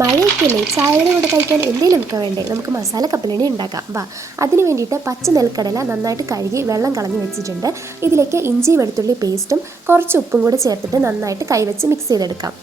മഴയൊക്കെയല്ലേ ചായയുടെ കൂടെ കഴിക്കാൻ എന്തെങ്കിലുമൊക്കെ വേണ്ടേ? നമുക്ക് മസാല കപ്പലണ്ടി ഉണ്ടാക്കാം. വാ. അതിന് വേണ്ടിയിട്ട് പച്ച നെൽക്കടല നന്നായിട്ട് കഴുകി വെള്ളം കളഞ്ഞ് വെച്ചിട്ടുണ്ട്. ഇതിലേക്ക് ഇഞ്ചി വെളുത്തുള്ളി പേസ്റ്റും കുറച്ച് ഉപ്പും കൂടെ ചേർത്തിട്ട് നന്നായിട്ട് കൈവച്ച് മിക്സ് ചെയ്തെടുക്കാം.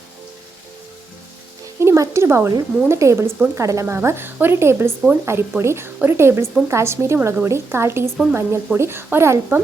ഇനി മറ്റൊരു ബൗളിൽ മൂന്ന് ടേബിൾ സ്പൂൺ കടലമാവ് ഒരു ടേബിൾ സ്പൂൺ അരിപ്പൊടി ഒരു ടേബിൾ സ്പൂൺ കാശ്മീരി മുളക് പൊടി കാൽ ടീസ്പൂൺ മഞ്ഞൾപ്പൊടി ഒരൽപ്പം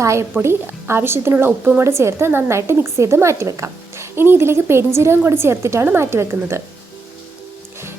കായപ്പൊടി ആവശ്യത്തിനുള്ള ഉപ്പും കൂടെ ചേർത്ത് നന്നായിട്ട് മിക്സ് ചെയ്ത് മാറ്റി വെക്കാം ഇനി ഇതിലേക്ക് പെരിഞ്ചീരകം കൂടെ ചേർത്തിട്ടാണ് മാറ്റി വെക്കുന്നത്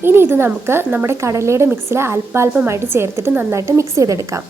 ഇനി ഇത് നമുക്ക് നമ്മുടെ കടലയുടെ മിക്സിൽ അല്പാൽപമായിട്ട് ചേർത്തിട്ട് നന്നായിട്ട് മിക്സ് ചെയ്തെടുക്കാം.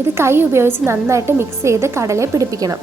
ഇത് കൈ ഉപയോഗിച്ച് നന്നായിട്ട് മിക്സ് ചെയ്ത് കടലയെ പിടിപ്പിക്കണം.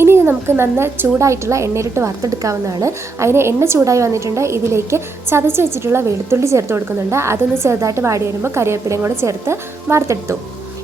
ഇനി ഇത് നമുക്ക് നന്ന ചൂടായിട്ടുള്ള എണ്ണയിലിട്ട് വറുത്തെടുക്കാവുന്നതാണ്. അതിന് എണ്ണ ചൂടായി വന്നിട്ടുണ്ട്. ഇതിലേക്ക് ചതച്ച് വെച്ചിട്ടുള്ള വെളുത്തുള്ളി ചേർത്ത് കൊടുക്കുന്നുണ്ട്. അതൊന്ന് ചെറുതായിട്ട് വാടി വരുമ്പോൾ കറിവേപ്പിലയും കൂടെ ചേർത്ത് വറുത്തെടുത്തു.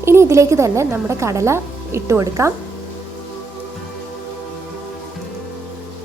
ഇനി ഇതിലേക്ക് തന്നെ നമ്മുടെ കടല ഇട്ട് കൊടുക്കാം.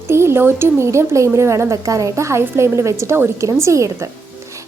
തീ ലോ ടു മീഡിയം ഫ്ലെയിമിൽ വേണം വെക്കാനായിട്ട് ഹൈ ഫ്ലെയിമിൽ വെച്ചിട്ട് ഒരിക്കലും ചെയ്യരുത്.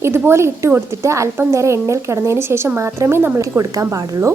ഇതുപോലെ ഇട്ട് കൊടുത്തിട്ട് അല്പം നേരം എണ്ണയിൽ കിടന്നതിന് ശേഷം മാത്രമേ നമ്മൾക്ക് കൊടുക്കാൻ പാടുള്ളൂ.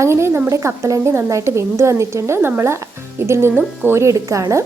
അങ്ങനെ നമ്മുടെ കപ്പലണ്ടി നന്നായിട്ട് വെന്ത് വന്നിട്ടുണ്ട്. നമ്മൾ ഇതിൽ നിന്നും കോരിയെടുക്കുകയാണ്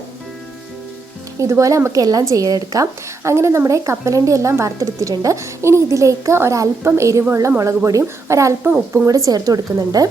ഇതുപോലെ നമുക്ക് എല്ലാം ചെയ്തെടുക്കാം. അങ്ങനെ നമ്മുടെ കപ്പലണ്ടി എല്ലാം വറുത്തെടുത്തിട്ടുണ്ട്. ഇനി ഇതിലേക്ക് ഒരല്പം എരിവുള്ള മുളക് പൊടിയും ഒരല്പം ഉപ്പും കൂടി ചേർത്ത് കൊടുക്കുന്നുണ്ട്.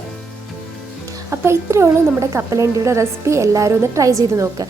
അപ്പോൾ ഇത്രയുള്ളൂ നമ്മുടെ കപ്പലണ്ടിയുടെ റെസിപ്പി. എല്ലാവരും ഒന്ന് ട്രൈ ചെയ്ത് നോക്കുക